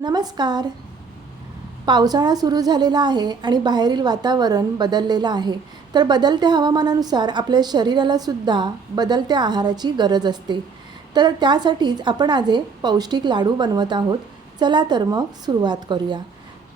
नमस्कार. पावसाळा सुरू झालेला आहे आणि बाहेरील वातावरण बदललेलं आहे. तर बदलत्या हवामानानुसार आपल्या शरीराला सुद्धा बदलत्या आहाराची गरज असते. तर त्यासाठीच आपण आज हे पौष्टिक लाडू बनवत आहोत. चला तर मग सुरुवात करूया.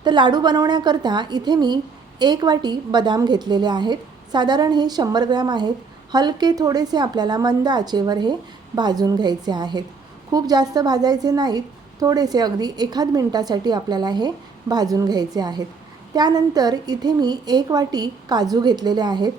तर लाडू बनवण्याकरता इथे मी एक वाटी बदाम घेतलेले आहेत. साधारण हे शंभर ग्रॅम आहेत. हलके थोडेसे आपल्याला मंद आचेवर हे भाजून घ्यायचे आहेत. खूप जास्त भाजायचे नाहीत थोडेसे अगदी एखाद मिनटासाठी आपल्याला हे भाजून घ्यायचे आहेत. त्यानंतर इथे मी एक वाटी काजू घेतलेले आहेत.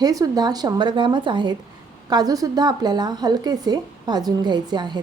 हे सुद्धा शंभर ग्रॅमच आहेत. काजूसुद्धा आपल्याला हलकेसे भाजून घ्यायचे आहेत.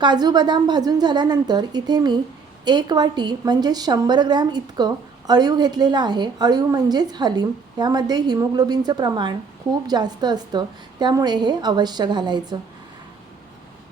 काजू बदाम भाजून झाल्यानंतर इथे मी एक वाटी म्हणजे शंभर ग्रॅम इतकं अळीव घेतलेलं आहे. अळीव म्हणजेच हलीम. यामध्ये हिमोग्लोबिनचं प्रमाण खूप जास्त असतं. त्यामुळे हे अवश्य घालायचं.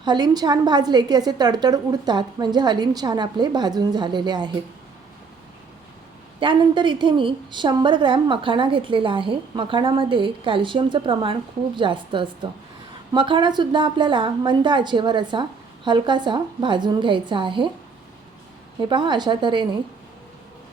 हलीम छान भाजले की असे तडतड उडतात म्हणजे हलीम छान आपले भाजून झालेले आहेत. त्यानंतर इथे मी शंभर ग्रॅम मखाणा घेतलेला आहे. मखाणामध्ये कॅल्शियमचं प्रमाण खूप जास्त असतं. मखाणासुद्धा आपल्याला मंद आचेवर असा हलकासा भाजून घ्यायचा आहे. हे पहा अशा तऱ्हेने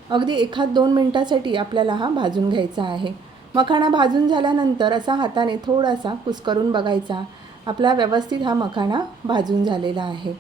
अगदी एखाद दोन मिनटासाठी आपल्याला हा भाजून घ्यायचा आहे. मखाणा भाजून झाल्यानंतर असा हाताने थोडासा कुस्करून बघायचा. आपला व्यवस्थित हा मखाणा भाजून झालेला आहे.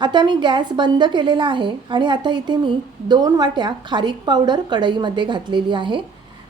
आता मी गॅस बंद केलेला आहे आणि आता इथे मी दोन वाट्या खारीक पावडर कढईमध्ये घातलेली आहे.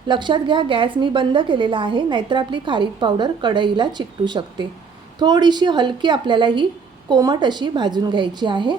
लक्षात घ्या गॅस मी बंद केलेला आहे नाहीतर आपली खारीक पावडर कढईला चिकटू शकते. थोडीशी हलकी आपल्याला ही कोमट अशी भाजून घ्यायची आहे.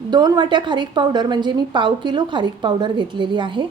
दोन वाट्या खारीक पावडर म्हणजे मी पाव किलो खारीक पावडर घेतलेली आहे.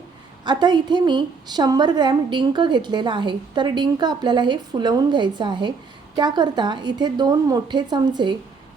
आता इथे मी शंभर ग्रॅम डिंक घेतलेला आहे. तर डिंक आपल्याला हे फुलवून घ्यायचं आहे. त्याकरता इथे दोन मोठे चमचे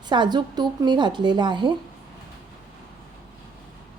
साजूक तूप मी घातलेलं आहे.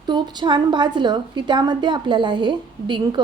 तूप छान भाजलं की त्यामध्ये आपल्याला हे डिंक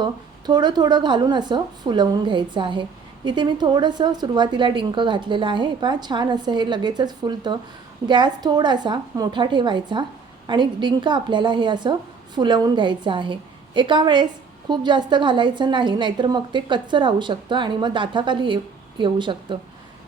थोडं थोडं घालून असं फुलवून घ्यायचं आहे. इथे मी थोडंसं सुरुवातीला डिंक घातलेलं आहे. पहा छान असं हे लगेचच फुलतं. गॅस थोडासा मोठा ठेवायचा आणि डिंक आपल्याला हे असं फुलवून घ्यायचं आहे. एका वेळेस खूप जास्त घालायचं नाही नाहीतर मग ते कच्चं राहू शकतं आणि मग दाताखाली ये येऊ शकतं.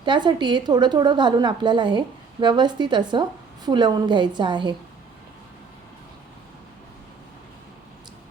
त्यासाठी थोडं थोडं घालून आपल्याला हे व्यवस्थित असं फुलवून घ्यायचं आहे.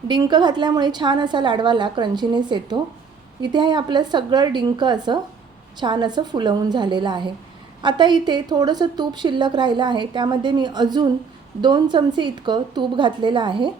डिंक घातल्यामुळे छान असा लाडवाला क्रंचीनेस येतो. इथे हे आपलं सगळं डिंक असं छान असं फुलवून झालेलं आहे. आता इथे थोडंसं तूप शिल्लक राहिलं आहे. त्यामध्ये मी अजून दोन चमचे इतकं तूप घातलेलं आहे.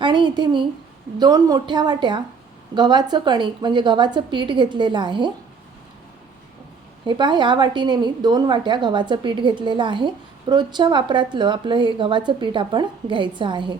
आणि इथे मी दोन मोठ्या वाट्या गव्हाचं कणिक म्हणजे गव्हाचं पीठ घेतलेलं आहे. हे पहा या वाटीने मी दोन वाट्या गव्हाचं पीठ घेतलेलं आहे. रोजच्या वापरातलं आपलं हे गव्हाचं पीठ आपण घ्यायचं आहे.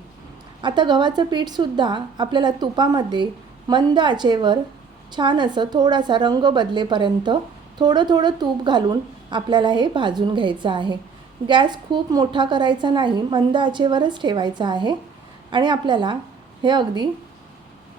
आता गव्हाचं पीठसुद्धा आपल्याला तुपामध्ये मंद आचेवर छान असं थोडासा रंग बदलेपर्यंत थोडं थोडं तूप घालून आपल्याला हे भाजून घ्यायचं आहे. गॅस खूप मोठा करायचा नाही मंद आचेवरच ठेवायचा आहे. आणि आपल्याला हे अगदी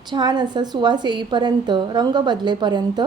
छान असं सुवास येईपर्यंत रंग बदलेपर्यंत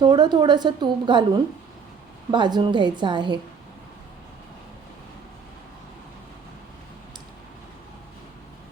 थोडं थोडंसं तूप घालून भाजून घ्यायचं आहे.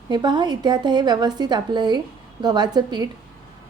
हे पहा इथे आता हे व्यवस्थित आपलं हे गव्हाचं पीठ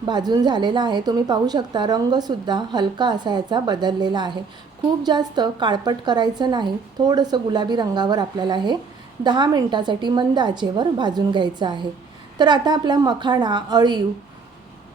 भाजून झालेलं आहे. तुम्ही पाहू शकता रंगसुद्धा हलका असा याचा बदललेला आहे. खूप जास्त काळपट करायचं नाही. थोडंसं गुलाबी रंगावर आपल्याला हे दहा मिनटासाठी मंद आचेवर भाजून घ्यायचं आहे. तर आता आपला मखाणा अळीव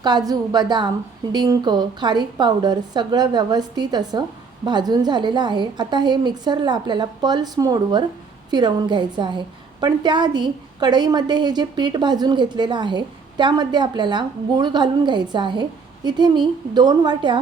काजू बदाम डिंक खारीक पावडर सगळं व्यवस्थित असं भाजून झालेलं आहे. आता हे मिक्सरला आपल्याला पल्स मोडवर फिरवून घ्यायचं आहे. पण त्याआधी कढईमध्ये हे जे पीठ भाजून घेतलेलं आहे त्यामध्ये आपल्याला गूळ घालून घ्यायचं आहे. इथे मी दोन वाट्या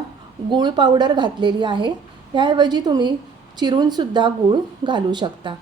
गूळ पावडर घातलेली आहे. याऐवजी तुम्ही चिरूनसुद्धा गूळ घालू शकता.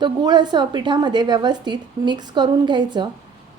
तर गूळ असं पिठामध्ये व्यवस्थित मिक्स करून घ्यायचं.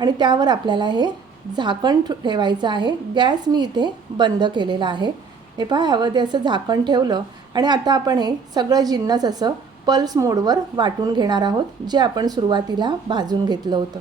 आणि त्यावर आपल्याला हे झाकण ठेवायचं आहे. गॅस मी इथे बंद केलेला आहे. हे पहा यामध्ये असं झाकण ठेवलं आणि आता आपण हे सगळं जिन्नस असं पल्स मोडवर वाटून घेणार आहोत जे आपण सुरुवातीला भाजून घेतलं होतं.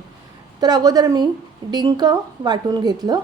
तर अगोदर मी डिंक वाटून घेतलं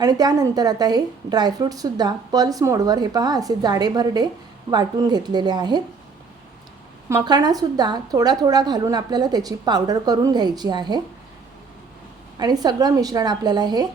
आणि त्यानंतर आता हे ड्रायफ्रूटसुद्धा पल्स मोडवर हे पहा असे जाडे भरडे वाटून घेतलेले आहेत. मखाणासुद्धा थोडा थोडा घालून आपल्याला त्याची पावडर करून घ्यायची आहे. आणि सगळं मिश्रण आपल्याला हे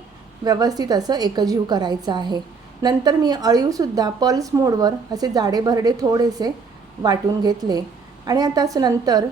व्यवस्थित असं एकजीव करायचं आहे. नंतर मी अळीवसुद्धा पल्स मोडवर असे जाडे भरडे थोडेसे वाटून घेतले. आणि आताच नंतर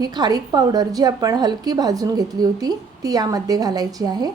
ही खारीक पावडर जी आपण हलकी भाजून घेतली होती ती यामध्ये घालायची आहे.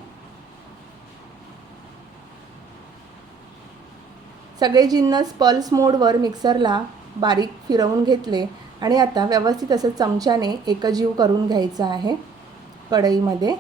सगळे जिन्नस पल्स मोडवर मिक्सरला बारीक फिरवून घेतले आणि आता व्यवस्थित असं चमच्याने एकजीव करून घ्यायचं आहे कढईमध्ये.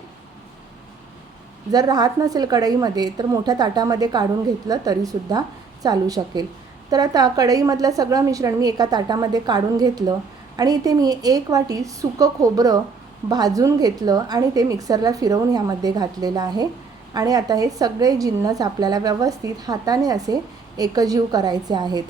जर राहत नसेल कढईमध्ये तर मोठ्या ताटामध्ये काढून घेतलं तरीसुद्धा चालू शकेल. तर आता कढईमधलं सगळं मिश्रण मी एका ताटामध्ये काढून घेतलं आणि इथे मी एक वाटी सुकं खोबरं भाजून घेतलं आणि ते मिक्सरला फिरवून ह्यामध्ये घातलेलं आहे. आणि आता हे सगळे जिन्नस आपल्याला व्यवस्थित हाताने असे एकजीव करायचे आहेत.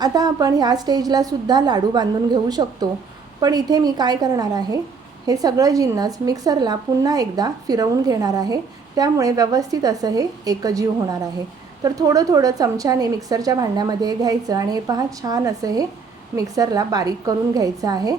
आता आपण ह्या स्टेजला सुद्धा लाडू बांधून घेऊ शकतो. पण इथे मी काय करणार आहे? हे सगळं जिन्नस मिक्सरला पुन्हा एकदा फिरवून घेणार आहे. त्यामुळे व्यवस्थित असं हे एकजीव होणार आहे. तर थोडं थोडं चमच्याने मिक्सरच्या भांड्यामध्ये घ्यायचं आणि हे पहा छान असं हे मिक्सरला बारीक करून घ्यायचं आहे.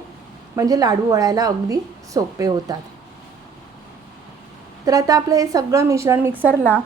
म्हणजे लाडू वळायला अगदी सोपे होतात. तर आता आपलं हे सगळं मिश्रण मिक्सरला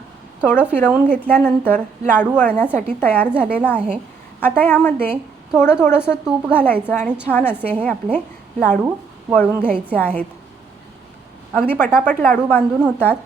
थोडं फिरवून घेतल्यानंतर लाडू वळण्यासाठी तयार झालेलं आहे. आता यामध्ये थोडं थोडंसं तूप घालायचं आणि छान असे हे आपले लाडू वळून घ्यायचे आहेत. अगदी पटापट लाडू बांधून होतात.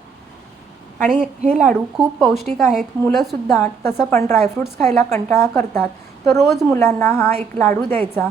आणि हे लाडू खूप पौष्टिक आहेत. मुलंसुद्धा तसं पण ड्रायफ्रूट्स खायला कंटाळा करतात. तर रोज मुलांना हा एक लाडू द्यायचा.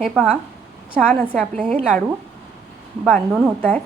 हे पहा छान असे आपले हे लाडू बांधून होत आहेत.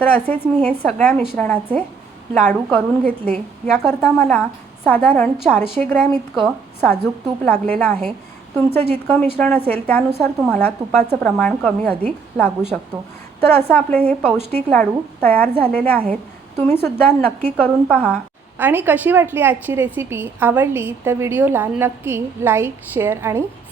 तर असेच मी हे सगळ्या मिश्रणाचे लाडू करून घेतले. याकरता मला साधारण चारशे ग्रॅम इतकं साजूक तूप लागलेलं आहे. तुमचं जितकं मिश्रण असेल त्यानुसार तुम्हाला तुपाचं प्रमाण कमी अधिक लागू शकतो. तर असं आपले हे पौष्टिक लाडू तयार झालेले आहेत. तुम्हीसुद्धा नक्की करून पहा. आणि कशी वाटली आजची रेसिपी आवडली तर व्हिडिओला नक्की लाईक शेअर आणि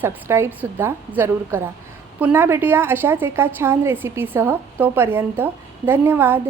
सबस्क्राईबसुद्धा जरूर करा. पुन्हा भेटूया अशाच एका छान रेसिपीसह तोपर्यंत धन्यवाद.